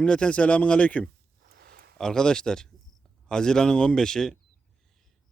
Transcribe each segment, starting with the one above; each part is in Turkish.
Cümleten selamun aleyküm. Arkadaşlar Haziran'ın 15'i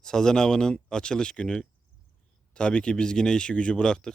Sazan Avı'nın açılış günü. Tabii ki biz yine işi gücü bıraktık.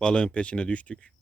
Balığın peşine düştük.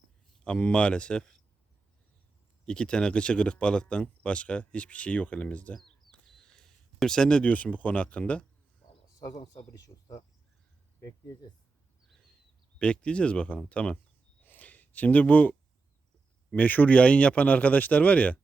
Ama maalesef iki tane kıçı kırık balıktan başka hiçbir şey yok elimizde. Şimdi Sen ne diyorsun bu konu hakkında? Sazan sabır işi usta. Bekleyeceğiz. Bekleyeceğiz bakalım. Tamam. Şimdi bu meşhur yayın yapan arkadaşlar var ya.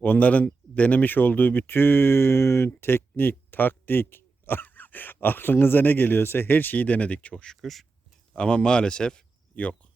Onların denemiş olduğu bütün teknik, taktik, aklınıza ne geliyorsa her şeyi denedik çok şükür. Ama maalesef yok.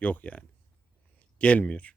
Yok yani. Gelmiyor.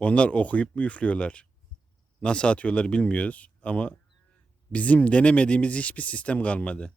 Onlar okuyup mu üflüyorlar? Nasıl atıyorlar bilmiyoruz ama bizim denemediğimiz hiçbir sistem kalmadı.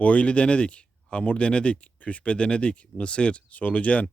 Boylu denedik. Hamur denedik. Küspe denedik. Mısır, solucan.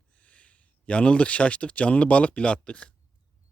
Yanıldık, şaştık. Canlı balık bile attık.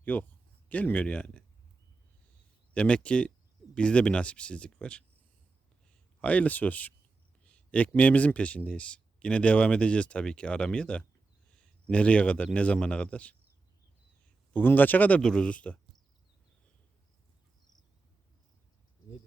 Yok. Gelmiyor yani. Demek ki bizde bir nasipsizlik var. Hayırlısı olsun. Ekmeğimizin peşindeyiz. Yine devam edeceğiz tabii ki aramaya da. Nereye kadar, ne zamana kadar? Bugün kaça kadar dururuz usta? 7-8.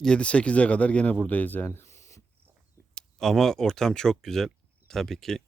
7-8'e kadar gene buradayız yani. Ama ortam çok güzel. Tabii ki.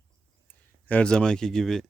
Her zamanki gibi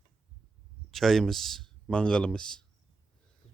çayımız, mangalımız.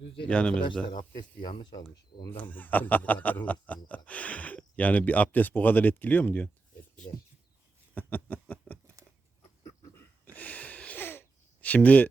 Düzceli Yanımızda. arkadaşlar abdesti yanlış almış. Ondan bu bu kadar uğraşıyor. Yani bir abdest bu kadar etkiliyor mu diyorsun? Etkiler. Şimdi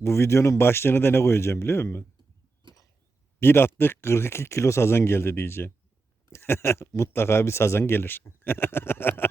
bu videonun başlığını da ne koyacağım biliyor musun? Bir atlık 42 kilo sazan geldi diyeceğim. Mutlaka bir sazan gelir.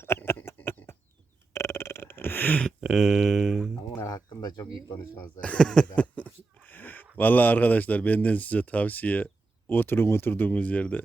Ee, onlar hakkında çok iyi konuşmazlar. Vallahi arkadaşlar benden size tavsiye oturun oturduğunuz yerde.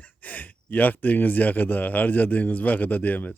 Yaktığınız yakıda, harcadığınız vakıda diyemez.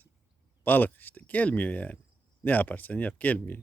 Balık işte gelmiyor yani. Ne yaparsan yap gelmiyor.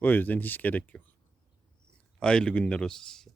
O yüzden hiç gerek yok. Hayırlı günler olsun size.